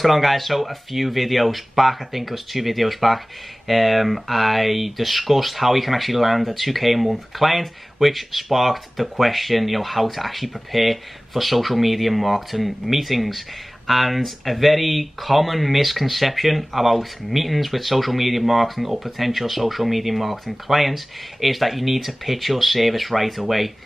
What's going on guys? So a few videos back, I think it was two videos back, um, I discussed how you can actually land a 2k a month client, which sparked the question, you know, how to actually prepare for social media marketing meetings. And a very common misconception about meetings with social media marketing or potential social media marketing clients is that you need to pitch your service right away.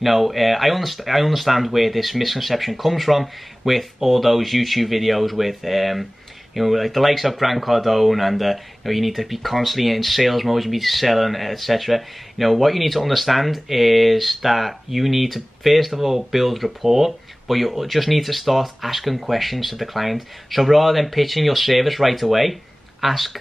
You know, uh, I, underst I understand where this misconception comes from with all those YouTube videos with um, you know, like the likes of Grant Cardone and uh, you know, you need to be constantly in sales mode, you need to be selling, etc. You know, what you need to understand is that you need to first of all build rapport, but you just need to start asking questions to the client. So rather than pitching your service right away, ask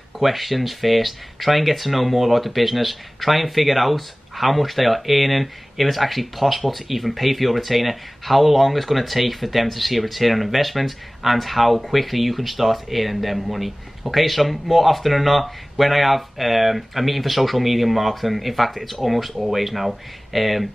questions first. Try and get to know more about the business. Try and figure out how much they are earning, if it's actually possible to even pay for your retainer, how long it's going to take for them to see a return on investment, and how quickly you can start earning them money. Okay, so more often than not, when I have um, a meeting for social media marketing, in fact, it's almost always now, um,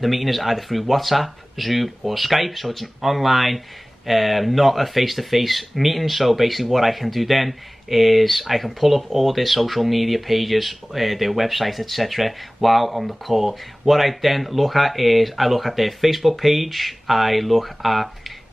the meeting is either through WhatsApp, Zoom, or Skype, so it's an online um, not a face-to-face -face meeting. So basically what I can do then is I can pull up all their social media pages uh, their websites etc while on the call. What I then look at is I look at their Facebook page. I look at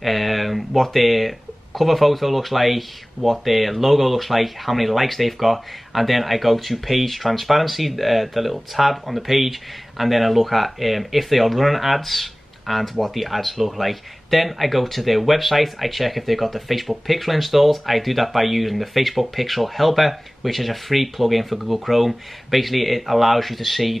um, what their cover photo looks like, what their logo looks like, how many likes they've got, and then I go to page transparency, uh, the little tab on the page, and then I look at um, if they are running ads, and what the ads look like. Then I go to their website, I check if they've got the Facebook Pixel installed. I do that by using the Facebook Pixel Helper, which is a free plugin for Google Chrome. Basically, it allows you to see, you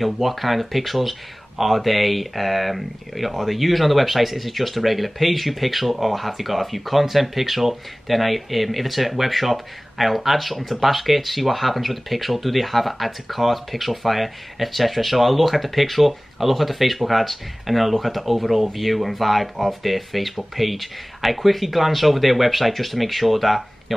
know, what kind of pixels are they, um, you know, are they using on the website? Is it just a regular page view pixel or have they got a view content pixel? Then I, um, if it's a web shop, I'll add something to basket, see what happens with the pixel. Do they have an add to cart, pixel fire, etc. So I'll look at the pixel, I'll look at the Facebook ads, and then I'll look at the overall view and vibe of their Facebook page. I quickly glance over their website just to make sure that you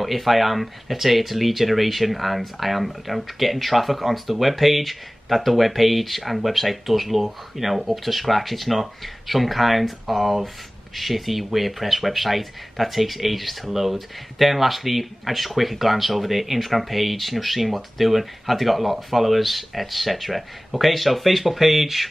know, if I am, let's say it's a lead generation and I am getting traffic onto the web page, that the web page and website does look, you know, up to scratch. It's not some kind of shitty WordPress website that takes ages to load. Then lastly, I just quickly glance over their Instagram page, you know, seeing what they're doing, have they got a lot of followers, etc. Okay, so Facebook page,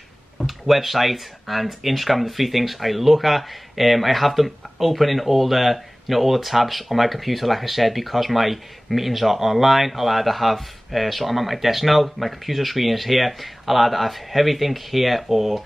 website and Instagram, the three things I look at. Um, I have them open in all the you know all the tabs on my computer like I said because my meetings are online I'll either have uh, so I'm at my desk now my computer screen is here I'll either have everything here or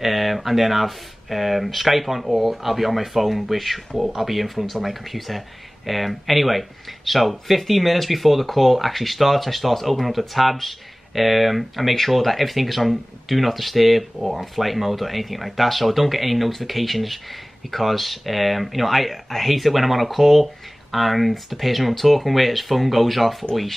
um, and then I've um, Skype on or I'll be on my phone which will, I'll be in front of my computer. Um, anyway so 15 minutes before the call actually starts I start opening up the tabs um, and make sure that everything is on do not disturb or on flight mode or anything like that. So I don't get any notifications because um, you know I, I hate it when I'm on a call and the person I'm talking with, his phone goes off or he's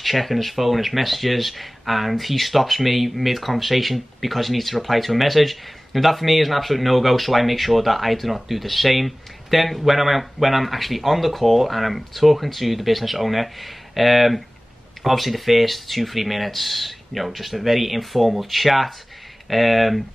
checking his phone, his messages, and he stops me mid-conversation because he needs to reply to a message. Now that for me is an absolute no-go, so I make sure that I do not do the same. Then when I'm when I'm actually on the call and I'm talking to the business owner, um, obviously the first two three minutes, you know, just a very informal chat. Um,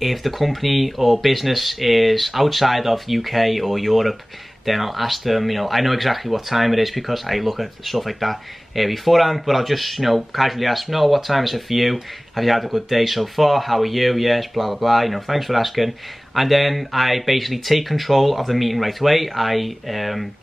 if the company or business is outside of UK or Europe, then I'll ask them, you know, I know exactly what time it is because I look at stuff like that uh, beforehand, but I'll just, you know, casually ask, no, what time is it for you? Have you had a good day so far? How are you? Yes, blah, blah, blah, you know, thanks for asking. And then I basically take control of the meeting right away. I, um,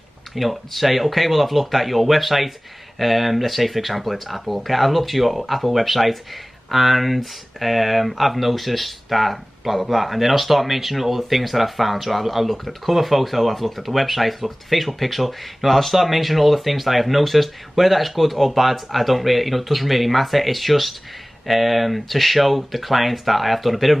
you know, say, okay, well, I've looked at your website. Um, let's say, for example, it's Apple. Okay, I've looked at your Apple website and um, I've noticed that blah blah blah. And then I'll start mentioning all the things that I've found. So I'll, I'll look at the cover photo I've looked at the website I've looked at the Facebook pixel. You know I'll start mentioning all the things that I've noticed. Whether that is good or bad I don't really you know it doesn't really matter. It's just um, to show the clients that I have done a bit of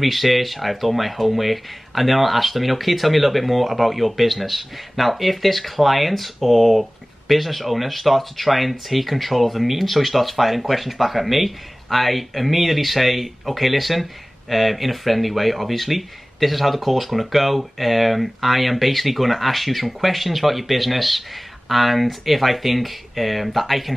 research, I've done my homework, and then I'll ask them, you know, can you tell me a little bit more about your business? Now, if this client or business owner starts to try and take control of the meeting, so he starts firing questions back at me, I immediately say, okay, listen, um, in a friendly way, obviously. This is how the call's going to go. Um, I am basically going to ask you some questions about your business, and if I think um, that I can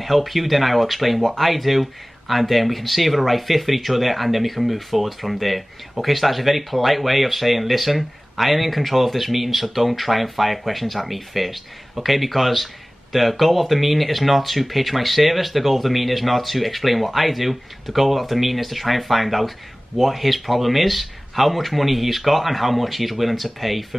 help you, then I will explain what I do, and then we can see if we're the right fit for each other, and then we can move forward from there. Okay, so that's a very polite way of saying, listen, I am in control of this meeting, so don't try and fire questions at me first. Okay, because the goal of the meeting is not to pitch my service. The goal of the meeting is not to explain what I do. The goal of the meeting is to try and find out what his problem is, how much money he's got, and how much he's willing to pay for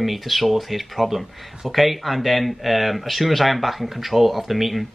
me to solve his problem. Okay, and then um, as soon as I am back in control of the meeting,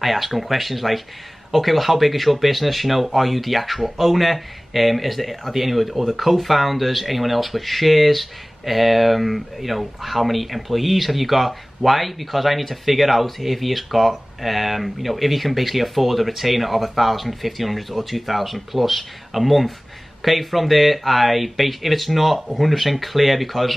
I ask him questions like, okay, well, how big is your business? You know, are you the actual owner? Um, is there, are there any other co-founders? Anyone else with shares? Um, you know, how many employees have you got? Why? Because I need to figure out if he's got, um, you know, if he can basically afford a retainer of a thousand, fifteen hundred, or two thousand plus a month. Okay, from there, I base if it's not 100% clear because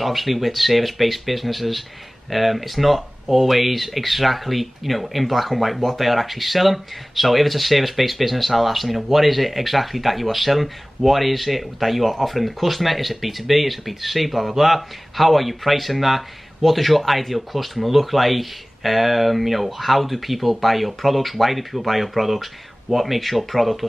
obviously with service-based businesses, um, it's not always exactly you know in black and white what they are actually selling. So if it's a service-based business i'll ask them you know what is it exactly that you are selling? What is it that you are offering the customer? Is it b2b is it b2c blah blah blah. How are you pricing that? What does your ideal customer look like? Um, you know how do people buy your products? Why do people buy your products? What makes your product or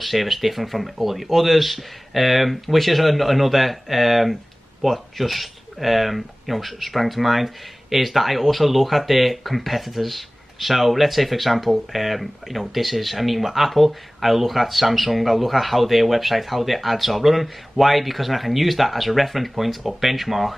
service different from all the others? Um, which is an another um, what just um, you know sprang to mind is that I also look at the competitors. So let's say, for example, um, you know, this is a meeting with Apple. I'll look at Samsung. I'll look at how their website, how their ads are running. Why? Because I can use that as a reference point or benchmark,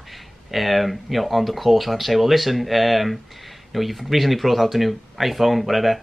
um, you know, on the call. So I can say, well, listen, um, you know, you've recently brought out the new iPhone, whatever,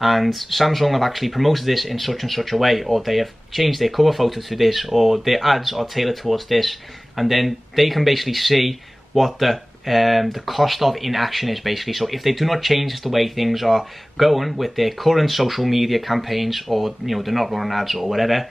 and Samsung have actually promoted this in such and such a way, or they have changed their cover photo to this, or their ads are tailored towards this, and then they can basically see what the um, the cost of inaction is basically. So if they do not change the way things are going with their current social media campaigns or, you know, they're not running ads or whatever,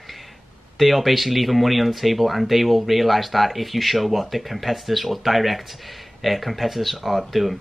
they are basically leaving money on the table and they will realize that if you show what the competitors or direct uh, competitors are doing.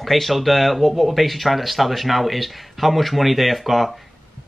Okay, so the what, what we're basically trying to establish now is how much money they have got,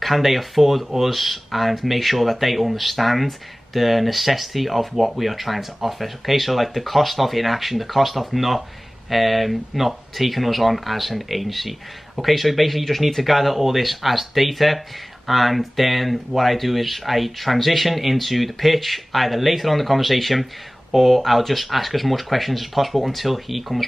can they afford us and make sure that they understand the necessity of what we are trying to offer. Okay, so like the cost of inaction, the cost of not um, not taking us on as an agency. Okay, so basically you just need to gather all this as data and then what I do is I transition into the pitch either later on the conversation or I'll just ask as much questions as possible until he comes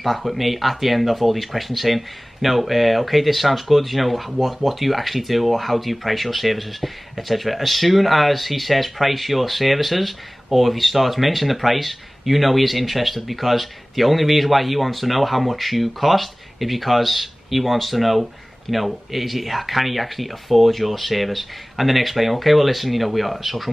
back with me at the end of all these questions saying, you know, uh, okay, this sounds good, you know, what, what do you actually do or how do you price your services, etc. As soon as he says price your services or if he starts mentioning the price, you know he is interested because the only reason why he wants to know how much you cost is because he wants to know you know, is it, can he actually afford your service? And then explain, okay, well, listen, you know, we are a social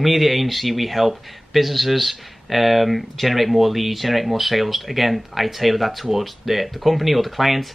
media agency, we help businesses um, generate more leads, generate more sales. Again, I tailor that towards the, the company or the client.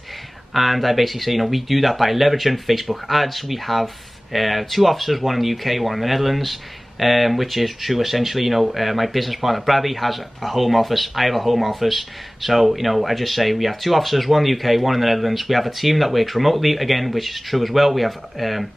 And I basically say, you know, we do that by leveraging Facebook ads. We have uh, two offices, one in the UK, one in the Netherlands, um, which is true essentially, you know, uh, my business partner Bradley has a, home office, I have a home office. So, you know, I just say we have two offices, one in the UK, one in the Netherlands. We have a team that works remotely, again, which is true as well. We have um,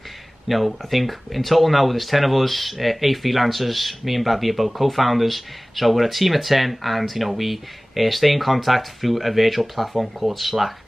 you know, I think in total now there's 10 of us, uh, 8 freelancers, me and Bradley are both co-founders, so we're a team of 10 and, you know, we uh, stay in contact through a virtual platform called Slack.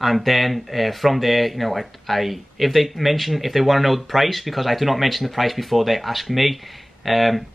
And then uh, from there, you know, I, I, if they mention, if they want to know the price, because I do not mention the price before they ask me, um,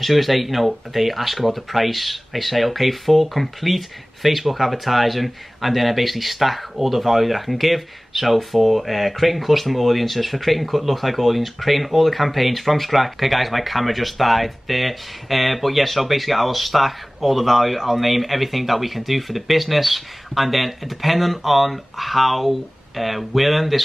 as soon as they, you know, they ask about the price, I say, okay, for complete Facebook advertising, and then I basically stack all the value that I can give. So for uh, creating custom audiences, for creating look-like audience, creating all the campaigns from scratch. Okay, guys, my camera just died there. Uh, but yeah, so basically I will stack all the value. I'll name everything that we can do for the business, and then depending on how uh, willing this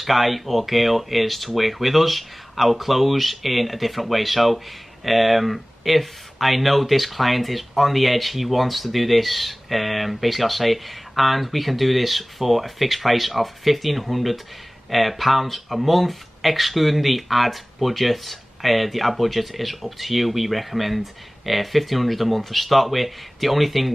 guy or girl is to work with us, I will close in a different way. So. Um, if I know this client is on the edge, he wants to do this, um, basically I'll say, and we can do this for a fixed price of 1500 uh, pounds a month, excluding the ad budget. Uh, the ad budget is up to you. We recommend uh, 1500 a month to start with. The only thing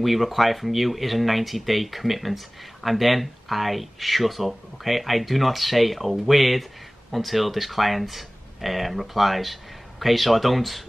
we require from you is a 90 day commitment. And then I shut up, okay? I do not say a word until this client um, replies. Okay, so I don't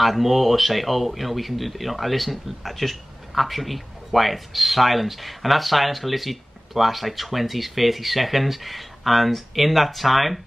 add more or say, oh, you know, we can do, you know, I listen, just absolutely quiet, silence. And that silence can literally last like 20, 30 seconds. And in that time,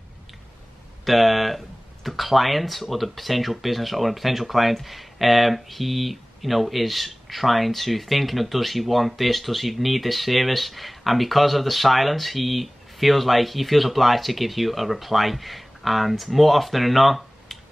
the the client or the potential business owner, potential client, um, he, you know, is trying to think, you know, does he want this? Does he need this service? And because of the silence, he feels like he feels obliged to give you a reply and more often than not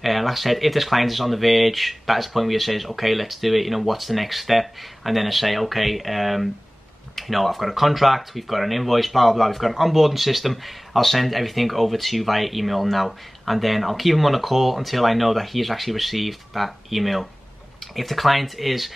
uh, like I said, if this client is on the verge, that is the point where he says, okay, let's do it, you know, what's the next step? And then I say, okay, um, you know, I've got a contract, we've got an invoice, blah, blah, blah, we've got an onboarding system. I'll send everything over to you via email now. And then I'll keep him on a call until I know that he has actually received that email. If the client is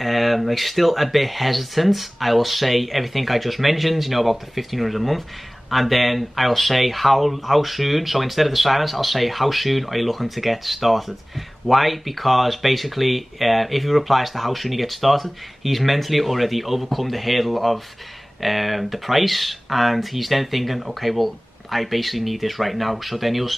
um, like still a bit hesitant, I will say everything I just mentioned, you know, about the 1500 a month and then I'll say how how soon so instead of the silence I'll say how soon are you looking to get started? Why? Because basically uh, if he replies to how soon you get started he's mentally already overcome the hurdle of um, the price and he's then thinking okay well I basically need this right now. So then you'll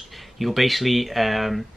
you'll basically um,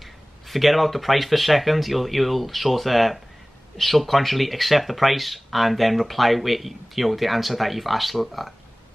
forget about the price for a second. You'll you'll sort of subconsciously accept the price and then reply with you know the answer that you've asked uh,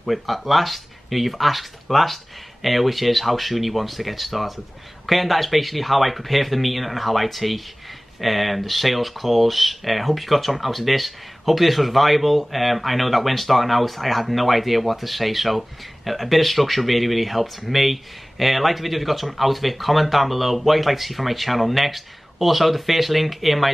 with at last you know, you've asked last, uh, which is how soon he wants to get started. Okay, and that is basically how I prepare for the meeting and how I take um, the sales calls. I uh, hope you got something out of this. Hope this was valuable. Um, I know that when starting out, I had no idea what to say, so a, a bit of structure really, really helped me. Uh, like the video if you got something out of it. Comment down below what you'd like to see from my channel next. Also, the first link in my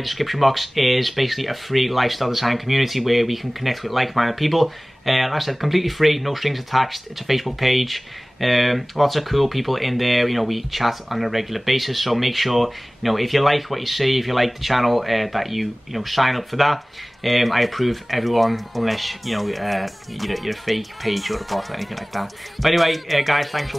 description box is basically a free lifestyle design community where we can connect with like-minded people. And like I said, completely free, no strings attached. It's a Facebook page. Um, lots of cool people in there. You know, we chat on a regular basis. So make sure, you know, if you like what you see, if you like the channel, uh, that you, you know, sign up for that. Um, I approve everyone unless, you know, uh, you're, you're, a fake page or a bot or anything like that. But anyway, uh, guys, thanks for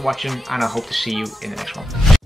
watching and I hope to see you in the next one.